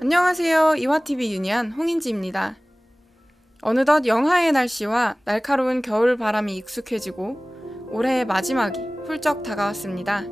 안녕하세요. 이화TV 유니안 홍인지입니다. 어느덧 영하의 날씨와 날카로운 겨울 바람이 익숙해지고 올해의 마지막이 훌쩍 다가왔습니다.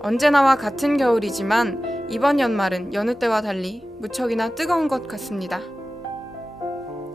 언제나와 같은 겨울이지만 이번 연말은 여느 때와 달리 무척이나 뜨거운 것 같습니다.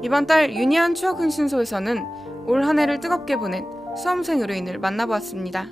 이번 달 유니안 추억 흥신소에서는 올 한 해를 뜨겁게 보낸 수험생 의뢰인을 만나보았습니다.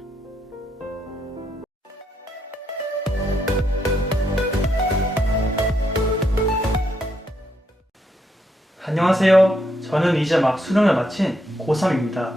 안녕하세요. 저는 이제 막 수능을 마친 고3입니다.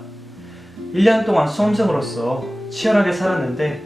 1년 동안 수험생으로서 치열하게 살았는데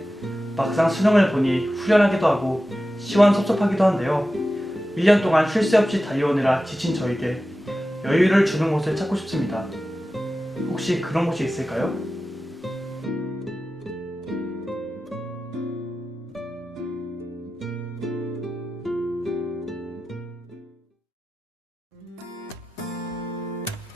막상 수능을 보니 후련하기도 하고 시원섭섭하기도 한데요. 1년 동안 쉴 새 없이 달려오느라 지친 저에게 여유를 주는 곳을 찾고 싶습니다. 혹시 그런 곳이 있을까요?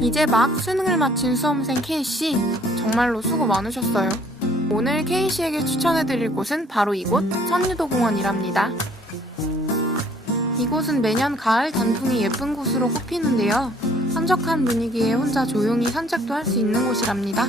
이제 막 수능을 마친 수험생 K씨 정말로 수고 많으셨어요. 오늘 K씨에게 추천해드릴 곳은 바로 이곳 선유도공원이랍니다. 이곳은 매년 가을 단풍이 예쁜 곳으로 꼽히는데요. 한적한 분위기에 혼자 조용히 산책도 할 수 있는 곳이랍니다.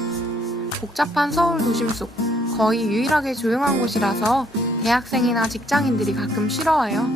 복잡한 서울 도심 속 거의 유일하게 조용한 곳이라서 대학생이나 직장인들이 가끔 쉬러와요.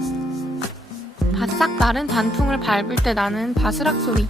바싹 마른 단풍을 밟을 때 나는 바스락 소리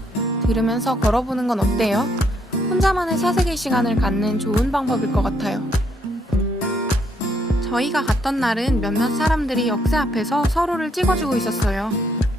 들으면서 걸어보는 건 어때요? 혼자만의 사색의 시간을 갖는 좋은 방법일 것 같아요. 저희가 갔던 날은 몇몇 사람들이 역새 앞에서 서로를 찍어주고 있었어요.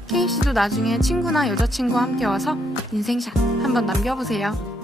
K씨도 나중에 친구나 여자친구와 함께 와서 인생샷 한번 남겨보세요.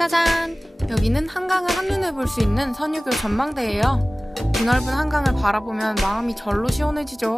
짜잔! 여기는 한강을 한눈에 볼 수 있는 선유교 전망대예요. 드넓은 한강을 바라보면 마음이 절로 시원해지죠.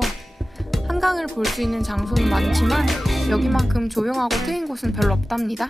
한강을 볼 수 있는 장소는 많지만 여기만큼 조용하고 트인 곳은 별로 없답니다.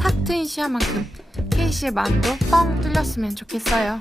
탁 트인 시야만큼 K씨의 마음도 뻥 뚫렸으면 좋겠어요.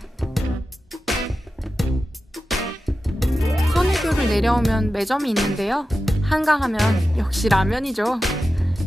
선유교를 내려오면 매점이 있는데요. 한강하면 역시 라면이죠.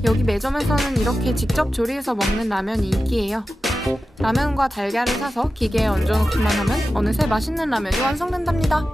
여기 매점에서는 이렇게 직접 조리해서 먹는 라면이 인기예요. 라면과 달걀을 사서 기계에 얹어놓기만 하면 어느새 맛있는 라면이 완성된답니다.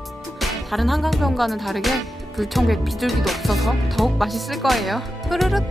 다른 한강병과는 다르게 불청객 비둘기도 없어서 더욱 맛있을 거예요. 흐르륵.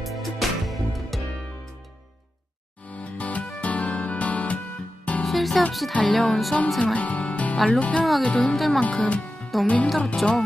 쉴새 없이 달려온 수험생활. 말로 표현하기도 힘들 만큼 너무 힘들었죠.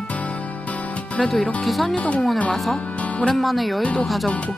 그래도 이렇게 선유도 공원에 와서 오랜만에 여유도 가져보고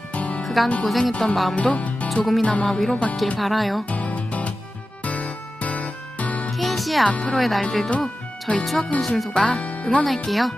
그간 고생했던 마음도 조금이나마 위로받길 바라요. K씨의 앞으로의 날들도 저희 추억훈신소가 응원할게요.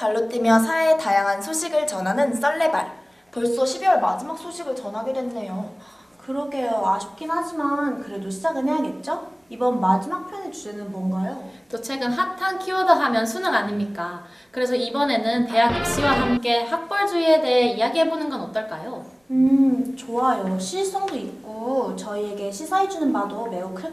발로 뛰며 사회의 다양한 소식을 전하는 썰레발. 벌써 12월 마지막 소식을 전하게 됐네요. 그러게요. 아쉽긴 하지만 그래도 시작은 해야겠죠? 이번 마지막 편의 주제는 뭔가요? 또 최근 핫한 키워드 하면 수능 아닙니까? 그래서 이번에는 대학 입시와 함께 학벌주의에 대해 이야기해보는 건 어떨까요? 음, 좋아요. 시의성도 있고 저희에게 시사해주는 바도 매우 클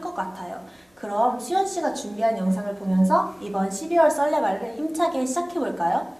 것 같아요. 그럼 수현 씨가 준비한 영상을 보면서 이번 12월 썰레발을 힘차게 시작해볼까요?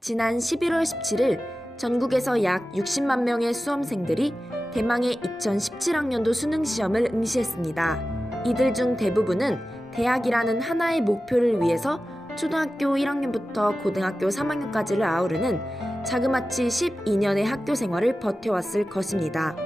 지난 11월 17일 전국에서 약 60만 명의 수험생들이 대망의 2017학년도 수능 시험을 응시했습니다. 이들 중 대부분은 대학이라는 하나의 목표를 위해서 초등학교 1학년부터 고등학교 3학년까지를 아우르는 자그마치 12년의 학교 생활을 버텨왔을 것입니다.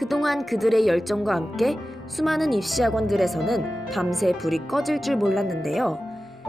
그동안 그들의 열정과 함께 수많은 입시학원들에서는 밤새 불이 꺼질 줄 몰랐는데요.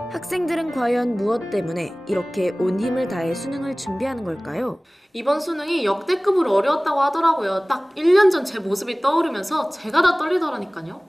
학생들은 과연 무엇 때문에 이렇게 온 힘을 다해 수능을 준비하는 걸까요? 이번 수능이 역대급으로 어려웠다고 하더라고요. 딱 1년 전 제 모습이 떠오르면서 제가 다 떨리더라니까요.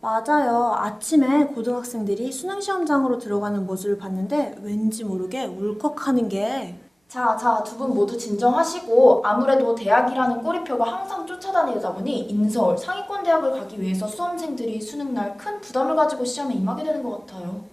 맞아요. 아침에 고등학생들이 수능 시험장으로 들어가는 모습을 봤는데 왠지 모르게 울컥하는 게 자, 자, 두 분 모두 진정하시고 아무래도 대학이라는 꼬리표가 항상 쫓아다니다 보니 인서울 상위권 대학을 가기 위해서 수험생들이 수능 날 큰 부담을 가지고 시험에 임하게 되는 것 같아요.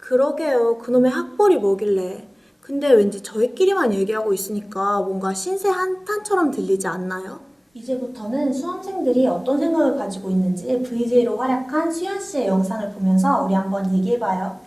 그러게요. 그놈의 학벌이 뭐길래. 근데 왠지 저희끼리만 얘기하고 있으니까 뭔가 신세 한탄처럼 들리지 않나요? 이제부터는 수험생들이 어떤 생각을 가지고 있는지 VJ로 활약한 수현 씨의 영상을 보면서 우리 한번 얘기해봐요.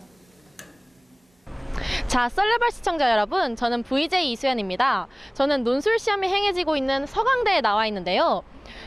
자, 썰레발 시청자 여러분, 저는 VJ 이수연입니다. 저는 논술 시험이 행해지고 있는 서강대에 나와 있는데요.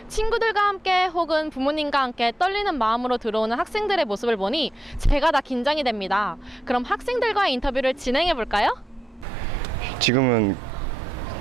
친구들과 함께 혹은 부모님과 함께 떨리는 마음으로 들어오는 학생들의 모습을 보니 제가 다 긴장이 됩니다. 그럼 학생들과의 인터뷰를 진행해 볼까요? 지금은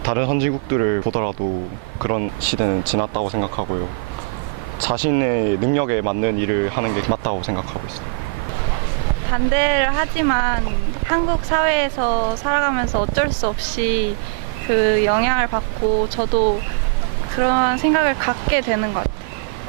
다른 선진국들을 보더라도 그런 시대는 지났다고 생각하고요. 자신의 능력에 맞는 일을 하는 게 맞다고 생각하고 있어요. 반대를 하지만 한국 사회에서 살아가면서 어쩔 수 없이 그 영향을 받고 저도 그런 생각을 갖게 되는 것 같아요.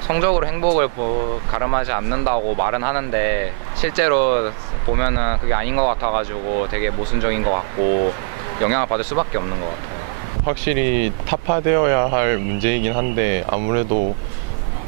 성적으로 행복을 보- 가름하지 않는다고 말은 하는데 실제로 보면은 그게 아닌 것 같아가지고 되게 모순적인 것 같고 영향을 받을 수밖에 없는 것 같아요. 확실히 타파되어야 할 문제이긴 한데 아무래도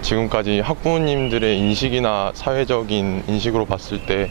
지금까지 학부모님들의 인식이나 사회적인 인식으로 봤을 때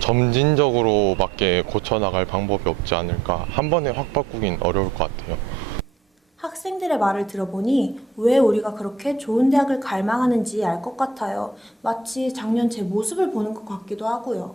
점진적으로밖에 고쳐나갈 방법이 없지 않을까 한 번에 확 바꾸긴 어려울 것 같아요. 학생들의 말을 들어보니 왜 우리가 그렇게 좋은 대학을 갈망하는지 알 것 같아요. 마치 작년 제 모습을 보는 것 같기도 하고요.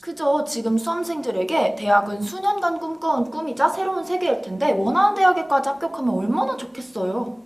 그저 지금 수험생들에게 대학은 수년간 꿈꿔온 꿈이자 새로운 세계일 텐데 원하는 대학에까지 합격하면 얼마나 좋겠어요.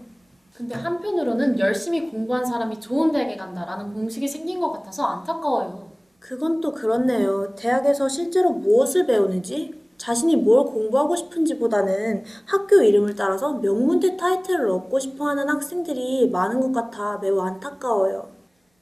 근데 한편으로는 열심히 공부한 사람이 좋은 대학에 간다라는 공식이 생긴 것 같아서 안타까워요. 그건 또 그렇네요. 대학에서 실제로 무엇을 배우는지, 자신이 뭘 공부하고 싶은지보다는 학교 이름을 따라서 명문대 타이틀을 얻고 싶어 하는 학생들이 많은 것 같아 매우 안타까워요.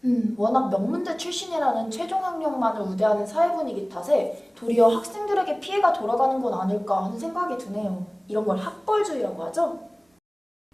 음, 워낙 명문대 출신이라는 최종 학력만을 우대하는 사회 분위기 탓에 도리어 학생들에게 피해가 돌아가는 건 아닐까 하는 생각이 드네요. 이런 걸 학벌주의라고 하죠?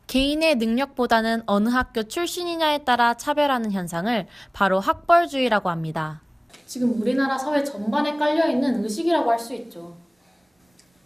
개인의 능력보다는 어느 학교 출신이냐에 따라 차별하는 현상을 바로 학벌주의라고 합니다. 지금 우리나라 사회 전반에 깔려있는 의식이라고 할 수 있죠.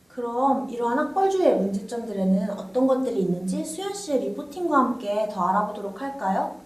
그럼 이러한 학벌주의의 문제점들에는 어떤 것들이 있는지 수현 씨의 리포팅과 함께 더 알아보도록 할까요?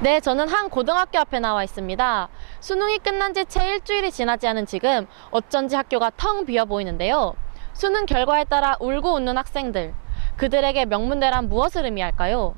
네, 저는 한 고등학교 앞에 나와 있습니다. 수능이 끝난 지 채 일주일이 지나지 않은 지금 어쩐지 학교가 텅 비어 보이는데요. 수능 결과에 따라 울고 웃는 학생들. 그들에게 명문대란 무엇을 의미할까요?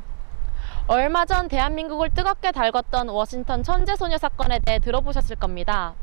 얼마 전 대한민국을 뜨겁게 달궜던 워싱턴 천재소녀 사건에 대해 들어보셨을 겁니다.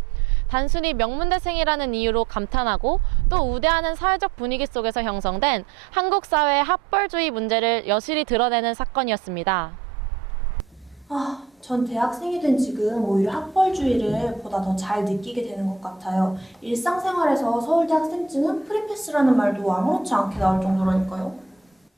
단순히 명문대생이라는 이유로 감탄하고 또 우대하는 사회적 분위기 속에서 형성된 한국 사회의 학벌주의 문제를 여실히 드러내는 사건이었습니다. 아, 전 대학생이 된 지금 오히려 학벌주의를 보다 더 잘 느끼게 되는 것 같아요. 일상생활에서 서울대 학생증은 프리패스라는 말도 아무렇지 않게 나올 정도라니까요.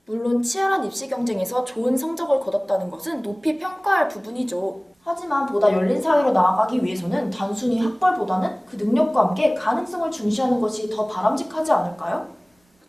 물론 치열한 입시 경쟁에서 좋은 성적을 거뒀다는 것은 높이 평가할 부분이죠. 하지만 보다 열린 사회로 나아가기 위해서는 단순히 학벌보다는 그 능력과 함께 가능성을 중시하는 것이 더 바람직하지 않을까요?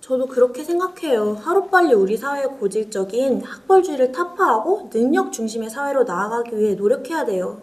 저도 그렇게 생각해요. 하루빨리 우리 사회의 고질적인 학벌주의를 타파하고 능력 중심의 사회로 나아가기 위해 노력해야 돼요.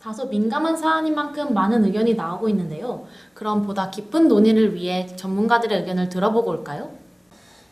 다소 민감한 사안인 만큼 많은 의견이 나오고 있는데요. 그럼 보다 깊은 논의를 위해 전문가들의 의견을 들어보고 올까요?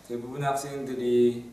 대부분의 학생들이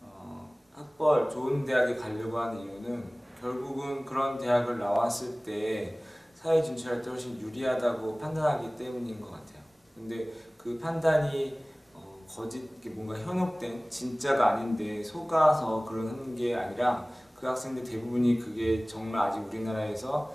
어, 학벌 좋은 대학에 가려고 하는 이유는 결국은 그런 대학을 나왔을 때 사회 진출할 때 훨씬 유리하다고 판단하기 때문인 것 같아요. 근데 그 판단이 어, 거짓 뭔가 현혹된 진짜가 아닌데 속아서 그러는 게 아니라 그 학생들 대부분이 그게 정말 아직 우리나라에서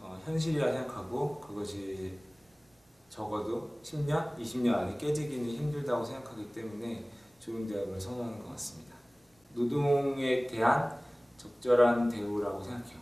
어, 현실이라 생각하고 그것이 적어도 10년, 20년 안에 깨지기는 힘들다고 생각하기 때문에 좋은 대학을 선호하는 것 같습니다. 노동에 대한 적절한 대우라고 생각해요.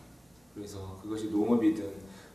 그래서 그것이 농업이든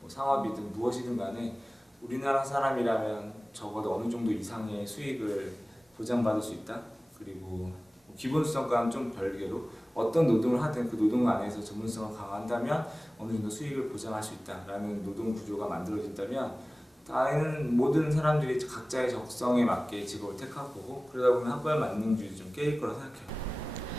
뭐 상업이든 무엇이든 간에 우리나라 사람이라면 적어도 어느 정도 이상의 수익을 보장받을 수 있다. 그리고 뭐 기본수당과는 좀 별개로 어떤 노동을 하든 그 노동 안에서 전문성을 강화한다면 어느 정도 수익을 보장할 수 있다라는 노동 구조가 만들어진다면 다른 모든 사람들이 각자의 적성에 맞게 직업을 택할 거고 그러다 보면 학벌 만능주의 좀 깨질 거라 생각해요.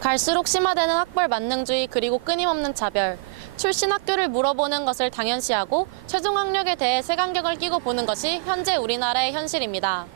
갈수록 심화되는 학벌 만능주의 그리고 끊임없는 차별, 출신 학교를 물어보는 것을 당연시하고 최종 학력에 대해 색안경을 끼고 보는 것이 현재 우리나라의 현실입니다.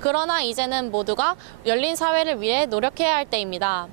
그러나 이제는 모두가 열린 사회를 위해 노력해야 할 때입니다.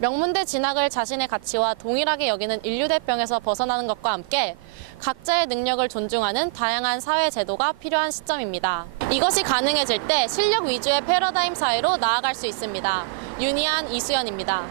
명문대 진학을 자신의 가치와 동일하게 여기는 인류대병에서 벗어나는 것과 함께 각자의 능력을 존중하는 다양한 사회 제도가 필요한 시점입니다. 이것이 가능해질 때 실력 위주의 패러다임 사회로 나아갈 수 있습니다. 유니안 이수연입니다.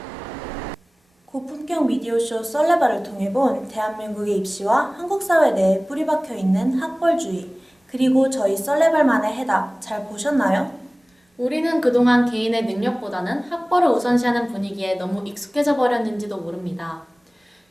고품격 미디어쇼 썰레바를 통해 본 대한민국의 입시와 한국 사회 내에 뿌리 박혀 있는 학벌주의, 그리고 저희 썰레발만의 해답 잘 보셨나요? 우리는 그동안 개인의 능력보다는 학벌을 우선시하는 분위기에 너무 익숙해져 버렸는지도 모릅니다.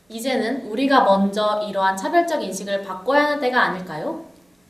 이제는 우리가 먼저 이러한 차별적 인식을 바꿔야 하는 때가 아닐까요?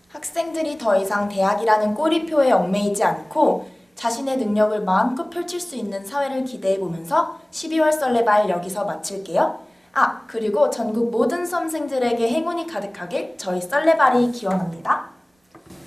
학생들이 더 이상 대학이라는 꼬리표에 얽매이지 않고 자신의 능력을 마음껏 펼칠 수 있는 사회를 기대해 보면서 12월 썰레발 여기서 마칠게요. 아, 그리고 전국 모든 수험생들에게 행운이 가득하길 저희 썰레발이 기원합니다.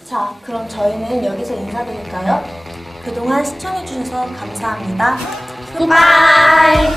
자, 그럼 저희는 여기서 인사드릴까요? 그동안 시청해주셔서 감사합니다. 굿바이!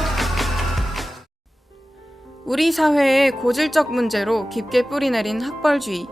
우리 사회의 고질적 문제로 깊게 뿌리내린 학벌주의.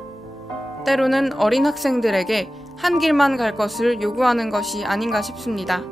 때로는 어린 학생들에게 한 길만 갈 것을 요구하는 것이 아닌가 싶습니다.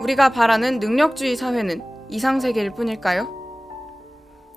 우리가 바라는 능력주의 사회는 이상세계일 뿐일까요?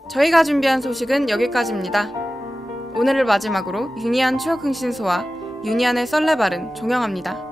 저희가 준비한 소식은 여기까지입니다. 오늘을 마지막으로 유니안 추억흥신소와 유니안의 썰레발은 종영합니다.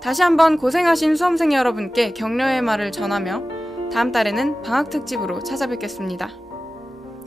다시 한번 고생하신 수험생 여러분께 격려의 말을 전하며 다음 달에는 방학 특집으로 찾아뵙겠습니다.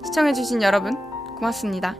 시청해주신 여러분, 고맙습니다.